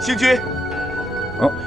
星君。哦。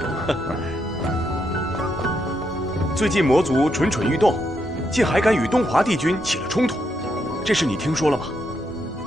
最近魔族蠢蠢欲动，竟还敢与东华帝君起了冲突，这事你听说了吗？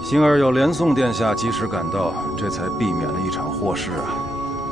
幸而有连宋殿下及时赶到，这才避免了一场祸事啊。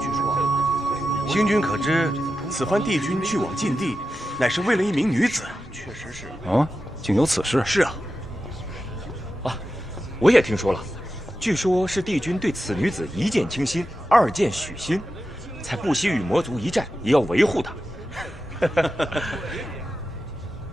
据说，星君可知，此番帝君去往禁地，乃是为了一名女子。确实是。啊，竟有此事？是啊。啊，我也听说了，据说是帝君对此女子一见倾心，二见许心，才不惜与魔族一战，也要维护她。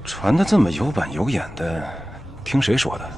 传的这么有板有眼的，听谁说的？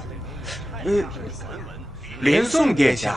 呃，连宋殿下，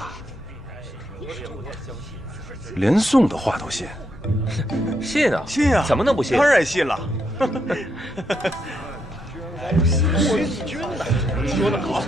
连宋的话都信？信啊，信啊，怎么能不信？当然信了。帝君呢？说得好，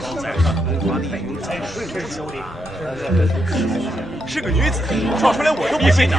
是个女子，说出来我都不信呢。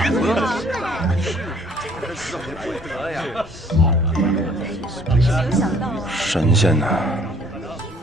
神仙呐！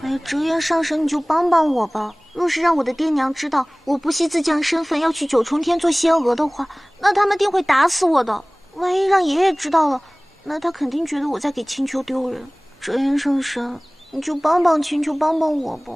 哎，折颜上神，你就帮帮我吧。若是让我的爹娘知道我不惜自降身份要去九重天做仙娥的话，那他们定会打死我的。万一让爷爷知道了，那他肯定觉得我在给青丘丢人。折颜上神，你就帮帮青丘，帮帮我吧。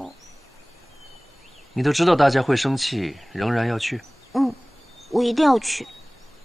你都知道大家会生气，仍然要去？嗯，我一定要去。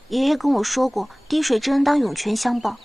爷爷跟我说过，滴水之恩当涌泉相报，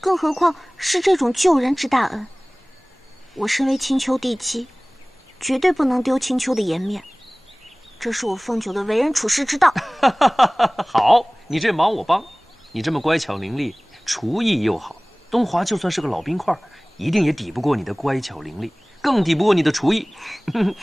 更何况是这种救人之大恩。我身为青丘帝妻，绝对不能丢青丘的颜面。这是我凤九的为人处事之道。好，你这忙我帮。你这么乖巧伶俐，厨艺又好，东华就算是个老冰块，一定也抵不过你的乖巧伶俐，更抵不过你的厨艺。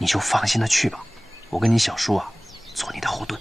你就放心的去吧，我跟你小叔啊，做你的后盾。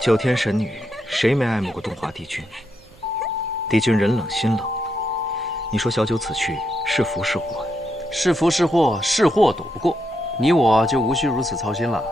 九天神女，谁没爱慕过东华帝君？帝君人冷心冷，你说小九此去是福是祸？是福是祸，是祸躲不过，你我就无需如此操心了。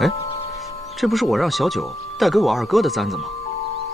哎。这不是我让小九带给我二哥的簪子吗？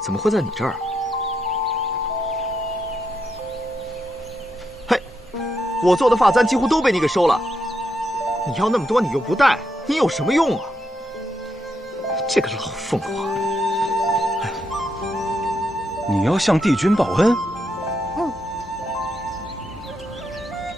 怎么会在你这儿？嘿，我做的发簪几乎都被你给收了。你要那么多，你又不带，你有什么用啊？这个老凤凰！哎，你要向帝君报恩？嗯。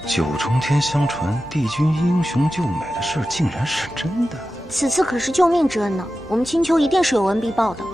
九重天相传帝君英雄救美的事，竟然是真的。此次可是救命之恩呢，我们青丘一定是有恩必报的。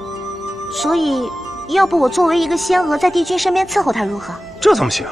所以，要不我作为一个仙娥，在帝君身边伺候他如何？这怎么行？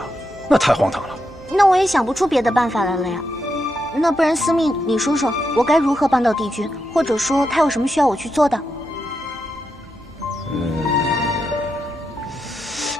那太荒唐了。那我也想不出别的办法来了呀。那不然，司命，你说说，我该如何帮到帝君？或者说，他有什么需要我去做的？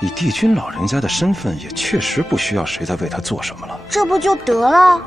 以帝君老人家的身份，也确实不需要谁再为他做什么了。这不就得了？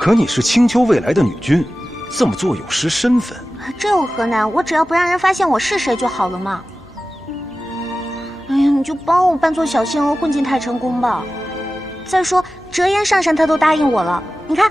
可你是青丘未来的女君。这么做有失身份，这有何难？我只要不让人发现我是谁就好了嘛。哎呀，你就帮我扮作小仙娥混进太晨宫吧。再说折颜上神他都答应我了，你看，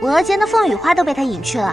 我额间的凤羽花都被他引去了。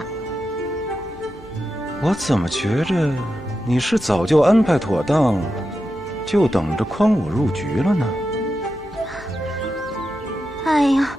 我怎么觉着你是早就安排妥当，就等着诓我入局了呢？哎呀。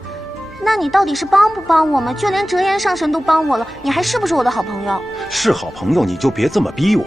那你到底是帮不帮我嘛？就连折颜上神都帮我了，你还是不是我的好朋友？是好朋友，你就别这么逼我。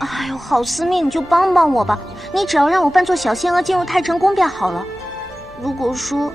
哎呦，好司命，你就帮帮我吧！你只要让我扮作小仙娥进入太晨宫便好了。如果说，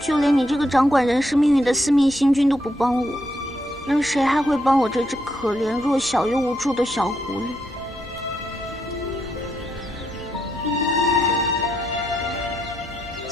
就连你这个掌管人世命运的司命星君都不帮我，那谁还会帮我这只可怜弱小又无助的小狐狸？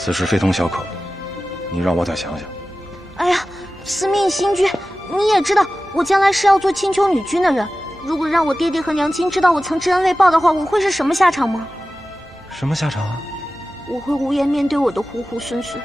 此事非同小可。你让我再想想。哎呀，司命星君，你也知道我将来是要做青丘女君的人。如果让我爹爹和娘亲知道我曾知恩未报的话，我会是什么下场吗？什么下场啊？我会无颜面对我的虎虎孙孙，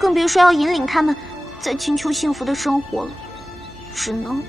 更别说要引领他们在青丘幸福的生活了。只能，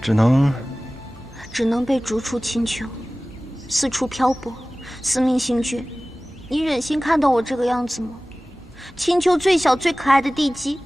只能，只能被逐出青丘，四处漂泊。司命星君，你忍心看到我这个样子吗？青丘最小最可爱的地姬，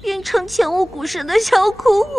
变成前无古神的小苦狐，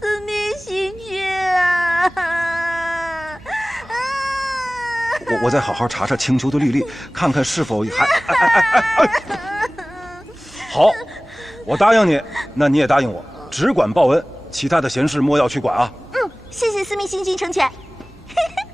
司命星君啊！我我再好好查查青丘的律例，看看是否还……好，我答应你，那你也答应我，只管报恩，其他的闲事莫要去管啊。嗯，谢谢司命星君成全。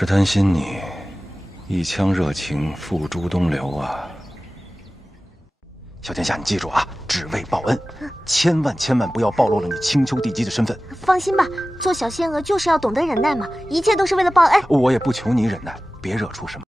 是担心你一腔热情付诸东流啊。小天下，你记住啊，只为报恩，千万千万不要暴露了你青丘帝姬的身份。放心吧，做小仙娥就是要懂得忍耐嘛，一切都是为了报恩。我也不求你忍耐，别惹出什么。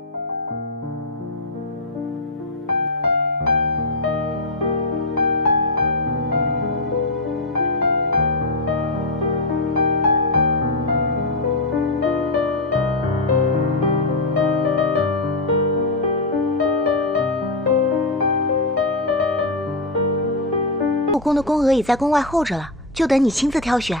宫的宫娥已在宫外候着了，就等你亲自挑选。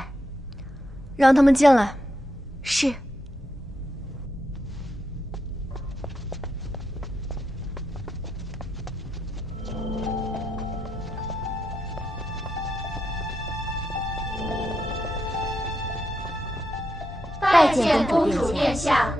让他们进来。是。拜见公主殿下。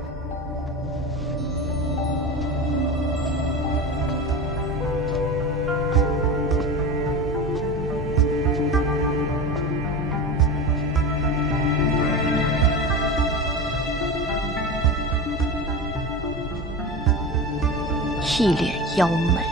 一脸妖媚，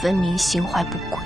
分明心怀不轨，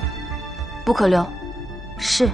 不可留。是。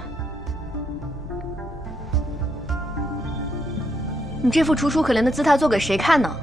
你这副楚楚可怜的姿态做给谁看呢？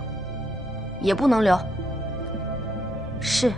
也不能留。是。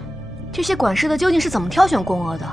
这些管事的究竟是怎么挑选宫娥的？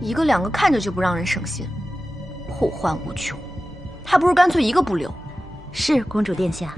一个两个看着就不让人省心，后患无穷，还不如干脆一个不留。是公主殿下。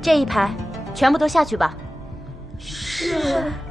这一排全部都下去吧。是。